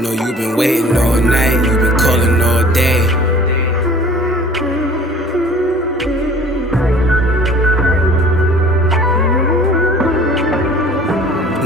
No, you've been waiting all night, you've been calling all day.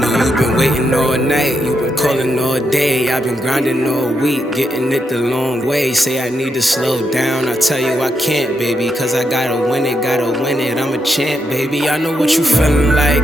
No, you been waiting all night, you've been calling all day. I've been grinding all week, getting it the long way. Say I need to slow down, I tell you I can't, baby. Cause I gotta win it, gotta win it. I'm a champ, baby. I know what you feeling like,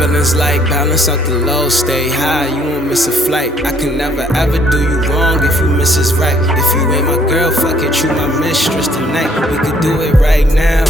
feeling's like. Balance out the low, stay high, you won't miss a flight. I can never ever do you wrong if you miss is right. If you ain't my girl, fuck it, you my mistress tonight. We could do it right now.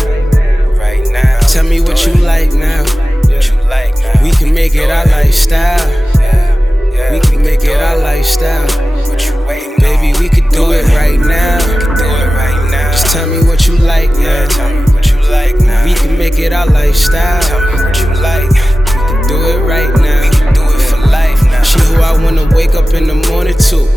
Right now. Tell me what you like now. What you like now. We can make it our lifestyle. We can make it our lifestyle. What you waiting Baby, we could do it right now. Do it right now. Just tell me what you like now. Tell me what you like now. We can make it our lifestyle.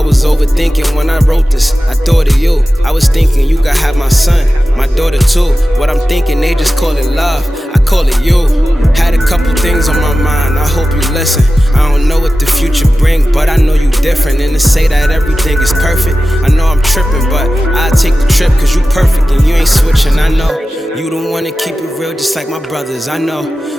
I was overthinking when I wrote this. I thought of you. I was thinking you could have my son, my daughter too. What I'm thinking, they just call it love. I call it you. Had a couple things on my mind. I hope you listen. I don't know what the future bring, but I know you different. And to say that everything is perfect, I know I'm tripping, but I take the trip cause you perfect and you ain't switching. I know you the one to keep it real, just like my brothers. I know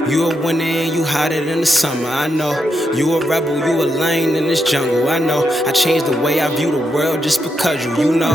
you a winner and you hotter than the summer. I know you a rebel, you a lion in this jungle. I know I changed the way I view the world just because you, you know.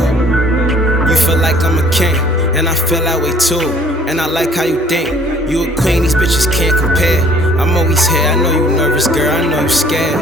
You feel like I'm a king, and I feel that way too. And I like how you think. You a queen, these bitches can't compare. I'm always here, I know you nervous, girl, I know you scared.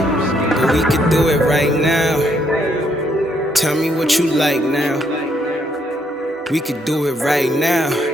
But we could do it right now. Tell me what you like now. We could do it right now.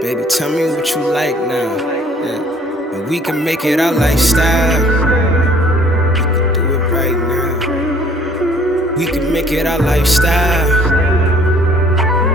Baby, tell me what you like now. Yeah. And we can make it our lifestyle. We could do it right now. We can make it our lifestyle.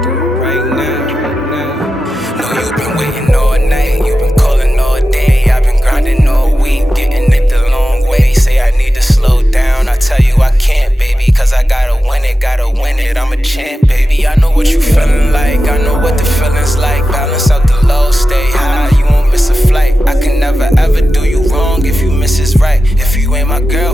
Do it right now, right now. No, you've been waiting all night. You've been calling all day. I've been grinding all week, getting it the long way. Say I need to slow down. I tell you I can't, baby, cause I gotta win it, gotta win it. I'm a champ, baby. I know what you feeling like. I know feeling's like. Balance out the low, stay high. You won't miss a flight. I can never ever do you wrong if you miss is right. If you ain't my girl,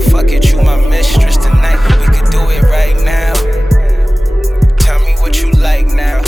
fuck it, you my mistress tonight. We could do it right now. Tell me what you like now.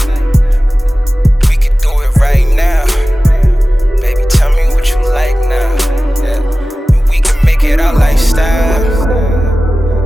We could do it right now. Baby, tell me what you like now. Yeah. We can make it our lifestyle.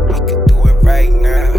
We could do it right now.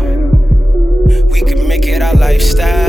We can make it our lifestyle.